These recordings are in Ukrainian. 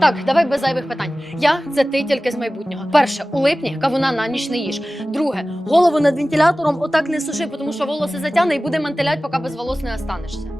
Так, давай без зайвих питань. Я це ти тільки з майбутнього. Перше, у липні кавуна на ніч не їж. Друге, голову над вентилятором отак не суши, тому що волоси затягне і буде мантилять, поки без волос не останешся.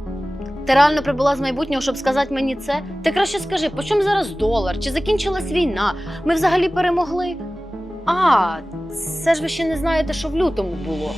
Ти реально прибула з майбутнього, щоб сказати мені це? Ти краще скажи, по чому зараз долар? Чи закінчилась війна? Ми взагалі перемогли? А, це ж ви ще не знаєте, що в лютому було.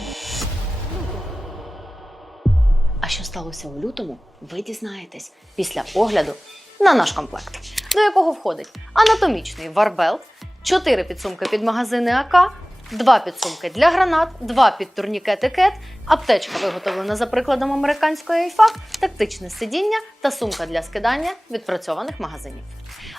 А що сталося у лютому, ви дізнаєтесь після огляду на наш комплект, до якого входить анатомічний варбелт, 4 підсумки під магазини АК, 2 підсумки для гранат, 2 під турнікети кет, аптечка виготовлена за прикладом американської айфак, тактичне сидіння та сумка для скидання відпрацьованих магазинів.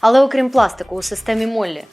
Але окрім пластику у системі Моллі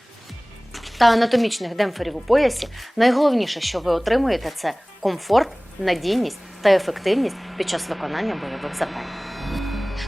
та анатомічних демпферів у поясі, найголовніше, що ви отримуєте, це комфорт, надійність та ефективність під час виконання бойових завдань.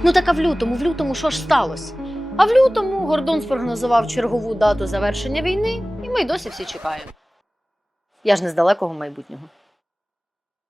Ну так а в лютому, в лютому що ж сталося? А в лютому Гордон спрогнозував чергову дату завершення війни, і ми й досі всі чекаємо. Я ж не з далекого майбутнього.